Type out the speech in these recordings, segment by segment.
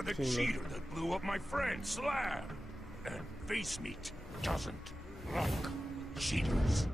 You're the cheater that blew up my friend Slab. And Face Meat doesn't like cheaters.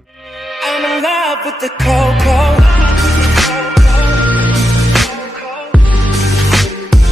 I'm in love with the cocoa.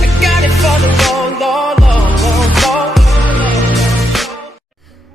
I got it for the long, long, long, long, long.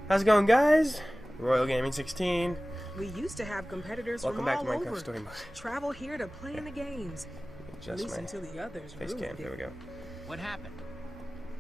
How's it going, guys? Royal Gaming 16. We used to have competitors Welcome from back all to Minecraft over Story Mode. travel here to play in the games. At Just least my until the others face ruined cam. There we go. What happened?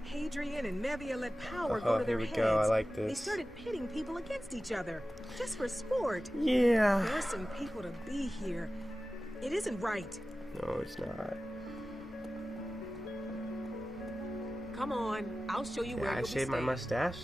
Hadrian and Mevia let power Oh, go to here their we heads. go. I like this. They started pitting people against each other just for sport, Yeah. forcing people to be here. It isn't right. No, it's not. Come on, I'll show you where Yeah, I you'll shaved be my staying. mustache.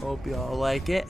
Hope y'all like it.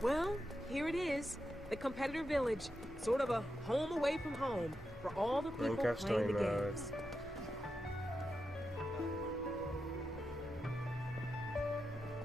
Well, here it is. The competitor village. Sort of a home away from home for all the people Minecraft playing story the mode.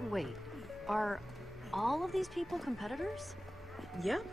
Wait, are all of these people competitors? Yep.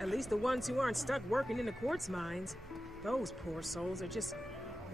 At least the ones who aren't stuck working in the quartz mines. Those poor souls are just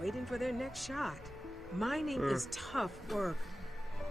waiting for their next shot. Mining is tough work.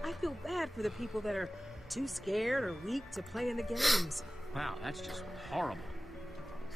I feel bad for the people that are too scared or weak to play in the games. Wow, that's just horrible.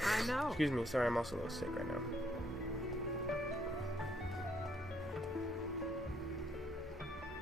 I know. Excuse me. Sorry, I'm also a little sick right now.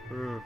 Hmm.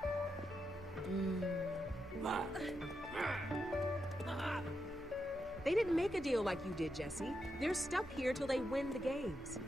They didn't make a deal like you did, Jesse. They're stuck here till they win the games.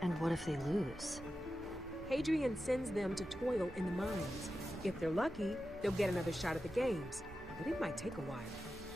And what if they lose? Hadrian sends them to toil in the mines. If they're lucky, they'll get another shot at the games, but it might take a while.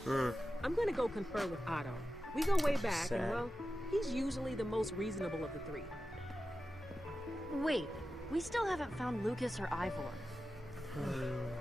Hmm. I'm gonna go confer with Otto. We go way back, Sad. and well, he's usually the most reasonable of the three. Wait, we still haven't found Lucas or Ivor.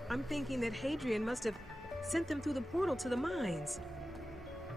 I'm thinking that Hadrian must have sent them through the portal to the mines,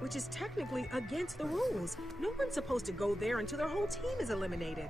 which is technically against the rules. No one's supposed to go there until their whole team is eliminated.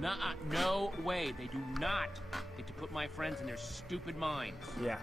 Nuh-uh, no way. They do not get to put my friends in their stupid minds. Yeah.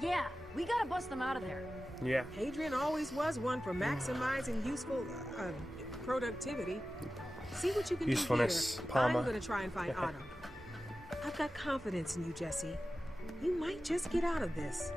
Yeah, we gotta bust them out of there. Yeah. Hadrian always was one for maximizing useful uh, productivity. See what you can Usefulness, do here. PAMA. I'm gonna try and find Otto. I've got confidence in you, Jesse. You might just get out of this.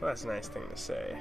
Well, that's a nice thing to say.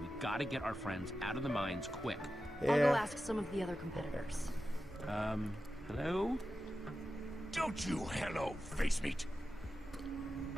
We gotta get our friends out of the mines quick. Yeah. I'll go ask some of the other competitors. Um, hello? Don't you hello, Face Meat.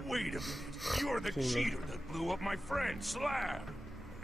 Wait a minute. You're the cheater that blew up my friend Slab.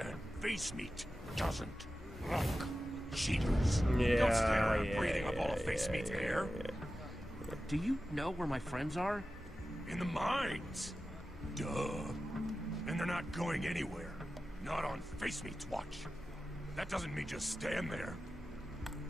And Face Meat doesn't like cheaters. Yeah, Don't stare around yeah, breathing up all of yeah, Face yeah, Meat's yeah, hair. Do you know where my friends are? In the mines. Duh. And they're not going anywhere. Not on Face Meat's watch. That doesn't mean just stand there.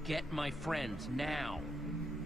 Get my friends now.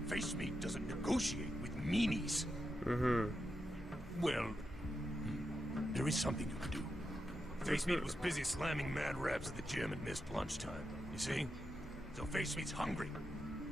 Face Meat doesn't negotiate with meanies. Mm-hmm. Well, there is something you could do. Face Meat was busy slamming mad reps at the gym and missed lunchtime. You see? So Face Meat's hungry.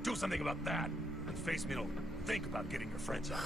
Do something about that, and Face Meat'll think about getting your friends out.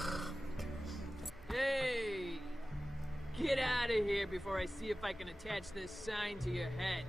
Hey! Get out of here before I see if I can attach this sign to your head.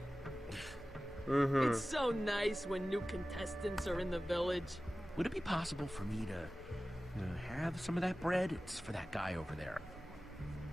Mm-hmm. It's so nice when new contestants are in the village. Would it be possible for me to uh, have some of that bread? It's for that guy over there.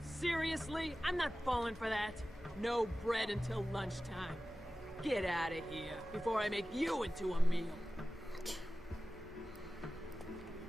Seriously? I'm not falling for that. No bread until lunchtime. Get out of here before I make you into a meal.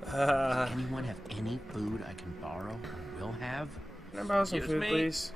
Uh, Anyone have any food I can borrow or will have? can I borrow some food, me? please?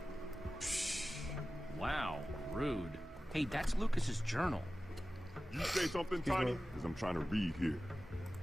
Wow, rude. Hey, that's Lucas's journal. You say something, Excuse Tiny? me. Because I'm trying to read here.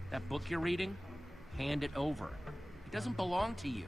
That book you're reading? Hand it over. It doesn't belong to you.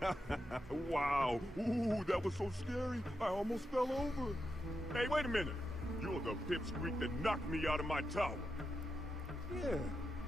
wow. Ooh, that was so scary. I almost fell over. Hey, wait a minute. You're the pipsqueak that knocked me out of my tower. Yeah.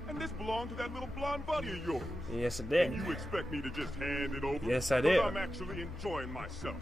And this belonged to that little blonde buddy of yours. Yes, it did. And you expect me to just hand it over? Yes, I did. I'm actually enjoying myself.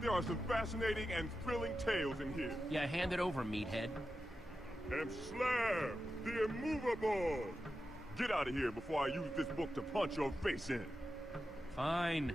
There are some fascinating and thrilling tales in here. Yeah, hand it over, meathead. And Slab, the immovable. Get out of here before I use this book to punch your face in. Fine.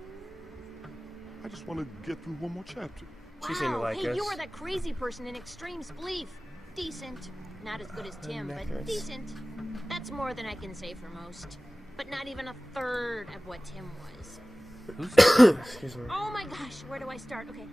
I just want to get through one more chapter. She seemed to Wow, like hey, us. you were that crazy person in Extreme Spleef. Decent. not as good as ah, Tim, but decent. That's more than I can say for most. But not even a third of what Tim was. Who's Excuse me. Oh my gosh, where do I start? Okay.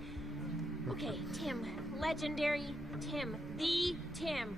Okay, Tim. Legendary Tim. The Tim.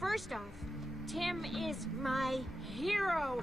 First off, Tim is my hero.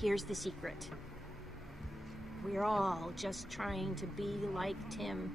Here's the secret. We're all just trying to be like Tim.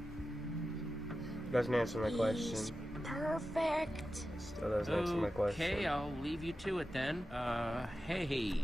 Doesn't answer my He's question. perfect. Still doesn't answer my question. Okay, I'll leave you to it then. Uh, hey.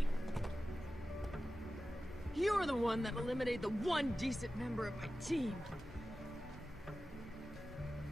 You're the one that eliminated the one decent member of my team.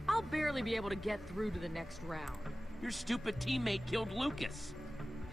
I'll barely be able to get through to the next round. Your stupid teammate killed Lucas.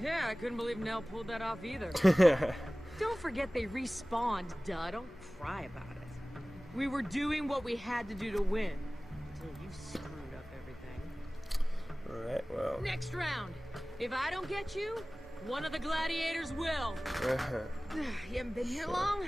Yeah, I couldn't believe Nell pulled that off either. Don't forget they respawned, duh. Don't cry about it. We were doing what we had to do to win. Until you screwed up everything. Alright, well. Next round. If I don't get you, one of the gladiators will. Uh-huh. you haven't been here long,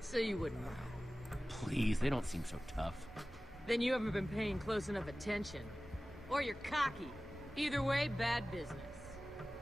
so you wouldn't know. Please, they don't seem so tough. Then you haven't been paying close enough attention. Or you're cocky. Either way, bad business.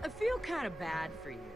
I feel kind of bad for you.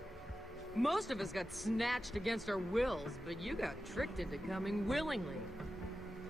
Most of us got snatched against our wills, but you got tricked into coming willingly.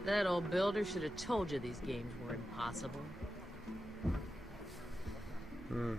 That old builder should have told you these games were impossible. Hmm.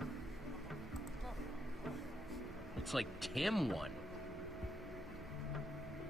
Looks like Tim won.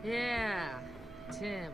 Yeah, Tim.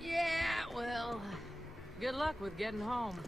Yeah, well, good luck with getting home.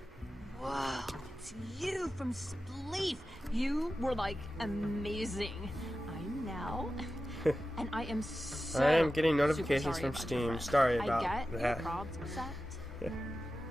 Whoa, it's you from Spleef. You were like amazing. I'm now. and I am so. I am getting notifications from Steam. friend. Sorry I about get that. your prob's upset.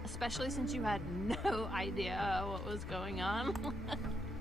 Especially since you had no idea what was going on.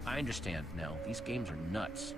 I understand, Nell. These games are nuts.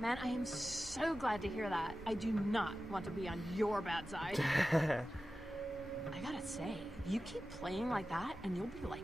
Man, I am so glad to hear that. I do not want to be on your bad side. I gotta say, you keep playing like that, and you'll be like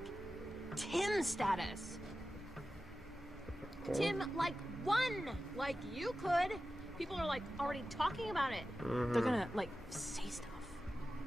Tim status. Tim, like, one, Like you could. People are, like, already talking about it. They're mm-hmm. gonna like say stuff,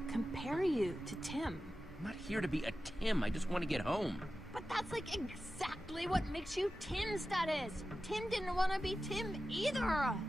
compare you to Tim. I'm not here to be a Tim. I just want to get home. But that's, like, exactly what makes you Tim status. Tim didn't want to be Tim either.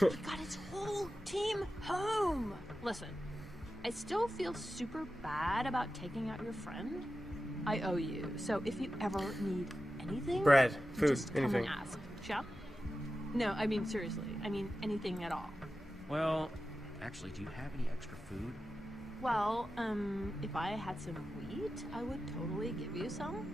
He got his whole team home. Listen, I still feel super bad about taking out your friend. I owe you, so if you ever need anything, Bread, food, just come anything. and ask. Shall? No, I mean seriously. I mean anything at all. Well, actually, do you have any extra food? Well, um, if I had some wheat, I would totally give you some.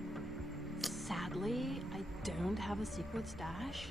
Sadly, I don't have a secret stash.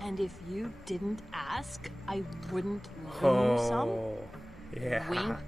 And if you didn't ask, I wouldn't loan you some. Oh, yeah. Wink.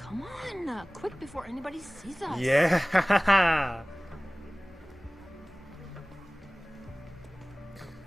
Come on, uh, quick before anybody sees us. yeah.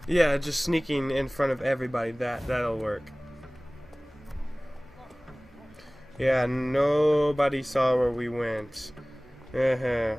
yeah, just sneaking in front of everybody. That that'll work. Yeah, nobody saw where we went. Uh-huh.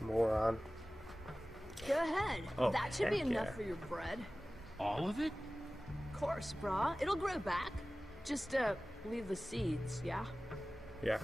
Moron. Go ahead. Oh, that should be enough yeah. for your bread. All of it? Of course, brah. It'll grow back. Just uh, leave the seeds, yeah? Yeah.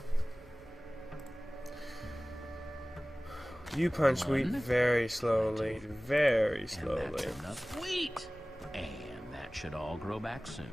You punch wheat very slowly, very And slowly. that's enough wheat. And that should all grow back soon.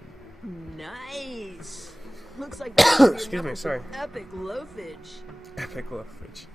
Nice. Looks like that should Excuse me, sorry. Epic loafage. Epic loafage.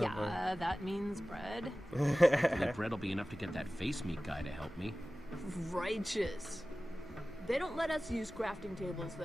Yeah, uh-huh. that means bread. That bread will be enough to get that face meat guy to help me. Righteous. They don't let us use crafting tables, though.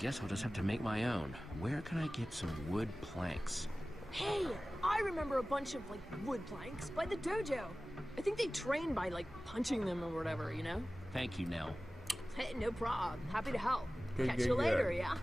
And I guess I'll just have to make my own. Where can I get some wood planks? Hey, I remember a bunch of like wood planks by the dojo. I think they train by like punching them or whatever, you know? Thank you, Nell. Hey, no problem. Happy to help. Good, Catch good, you later, good. yeah?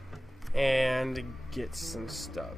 and get some stuff.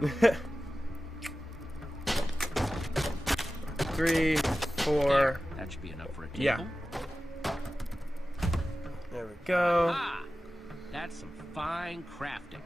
Three, four. That should be enough for a table. Yeah. There we go. Ah, that's some fine crafting.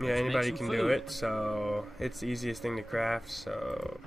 Yeah, anybody can food. do it, so it's the easiest thing to craft, so...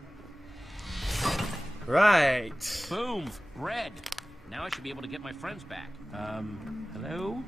Right! Boom! Bread. Now I should be able to get my friends back. Um, hello?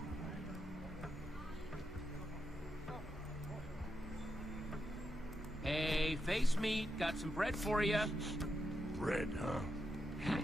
Hey, face meat, got some bread for you. Bread, huh?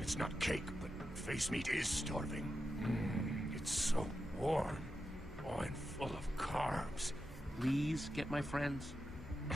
It's not cake, but face meat is starving. Mm, it's so warm. Oh, and full of carbs. Please get my friends.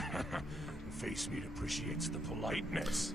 face meat appreciates the politeness.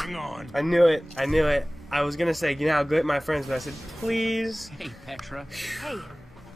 Hang on. I knew it. I knew it. I was gonna say, you know, good my friends, but I said, please. Hey, Petra. Hey,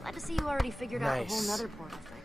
glad to see you already figured out the whole Nice. nether portal thing.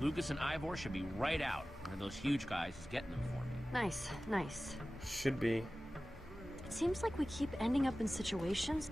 Lucas and Ivor should be right out. One of those huge guys is getting them for me. Nice, nice. Should be. It seems like we keep ending up in situations.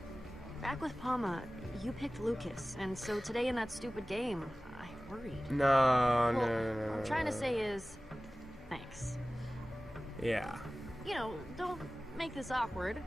Back with PAMA, you picked Lucas, and so today in that stupid game, I worried. No, no, Well, no, no. What I'm trying to say is, thanks. Yeah. You know, don't make this awkward.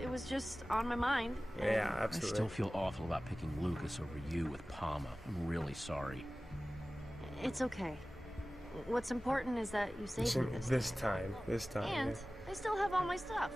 It was just on my mind. and- Yeah, I still feel awful about picking Lucas over you with PAMA. I'm really sorry. It's okay. What's important is that you saved me this, This time. This time. and I still have all my stuff.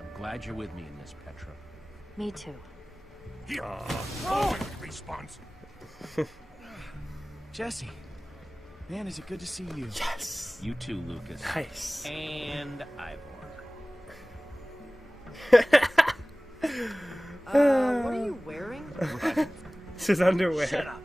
I'm glad you're with me in this, Petra. Me too. Here. Oh, response. Jesse, man, is it good to see you? Yes. You too, Lucas. Nice. And Ivor. Uh, what are you wearing? This is underwear. Shut up.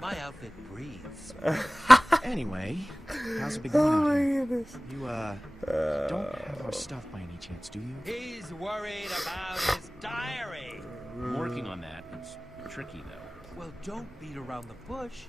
My outfit breathes. Anyway, how's it been Oh going out my here? goodness. You, uh, don't have our stuff by any chance, do you? He's worried about his diary. I'm working on that. It's tricky, though. Well, don't beat around the bush.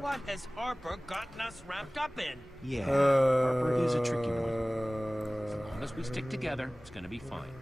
What has Harper gotten us wrapped up in? Yeah, Uh, Harper is a tricky one. As long as we stick together, it's gonna be fine.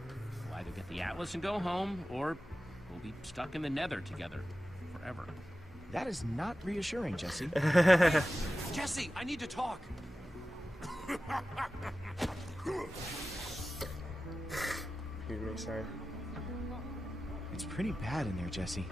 We'll either get the Atlas and go home, or we'll be stuck in the Nether together forever. That is not reassuring, Jesse. Jesse, I need to talk. Excuse me, sorry. It's pretty bad in there, Jesse.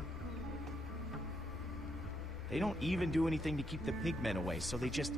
They don't even do anything to keep the pigmen away, so they just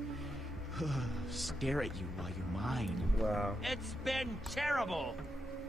stare at you while you mine. Wow. It's been terrible.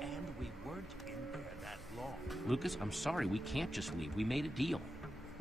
And we weren't in there that long. Lucas, I'm sorry, we can't just leave. We made a deal.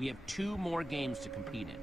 We have two more games to compete in.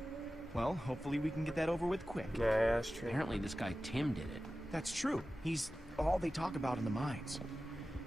Well, hopefully we can get that over with quick. Yeah, yeah, that's true. Apparently, this guy Tim did it. That's true. He's all they talk about in the mines.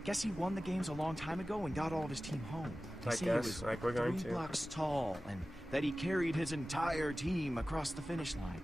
Guess he won the games a long time ago and got all of his team home. They I say guess, he was like we're going three to. blocks tall and that he carried his entire team across the finish line.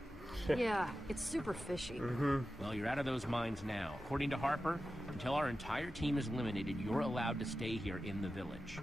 yeah, it's super fishy. Mm-hmm. Well, you're out of those mines now. According to Harper, until our entire team is eliminated, you're allowed to stay here in the village.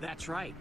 That's right.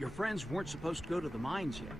Your friends weren't supposed to go to the mines yet.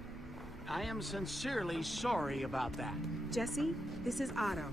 I am sincerely sorry about that. Jesse, this is Otto,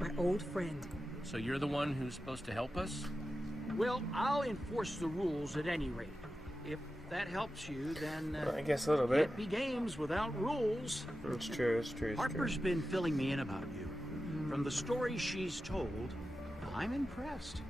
my old friend. So you're the one who's supposed to help us? Well, I'll enforce the rules at any rate. If that helps you, then uh, I guess a little bit. can't be games without rules. It's true, it's true, it's Harper's true. been filling me in about you. From the stories she's told, I'm impressed.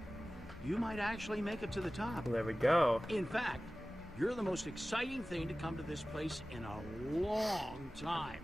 You might actually make it to the top. There we go. In fact, you're the most exciting thing to come to this place in a long time.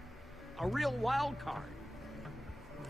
A real wild card.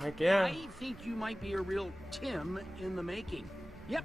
Heck yeah. I think you might be a real Tim in the making. Yep,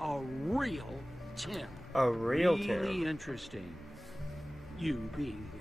a real Tim. A real really Tim. interesting. You being here.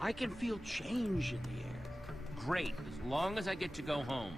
I can feel change in the air. Great, as long as I get to go home.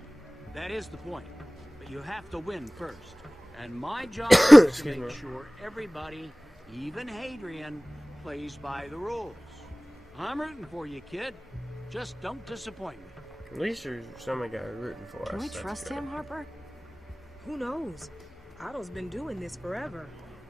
That is the point. But you have to win first. And my job is to make me. sure everybody, even Hadrian, plays by the rules. I'm rooting for you, kid. Just don't disappoint me. At least there's somebody guy rooting for Can us. we That's trust good. him, Harper? Who knows? Otto's been doing this forever.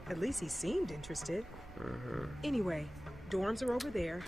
At least he seemed interested. Mm -hmm. Anyway, dorms are over there.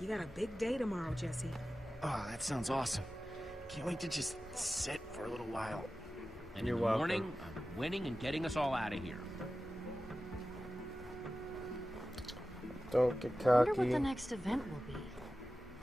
You got a big day tomorrow, Jesse. Oh, that sounds awesome. Can't wait to just sit for a little while. And You're in the welcome. morning, I'm winning and getting us all out of here. Don't get I wonder what the next event will be.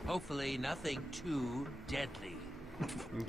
Hopefully, nothing too deadly.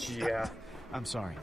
Yeah. I'm sorry,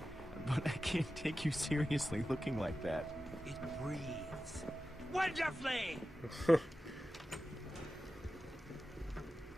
but I can't take you seriously looking like that. It breathes. Wonderfully!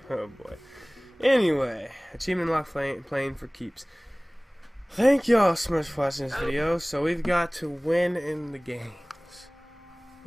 Oh boy. Anyway, achievement lock playing, playing for keeps. Thank y'all so much for watching this video. So we've got to win in the games.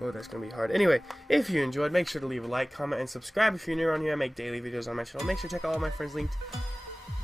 Oh, that's gonna be hard. Anyway, if you enjoyed, make sure to leave a like, comment, and subscribe if you're new around here. I make daily videos on my channel. Make sure to check out all my friends linked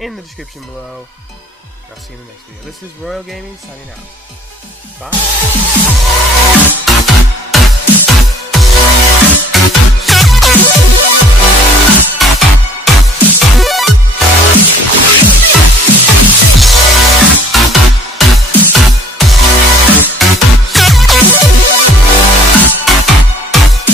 in the description below. I'll see you in the next video. This is Royal Gaming signing out. Bye.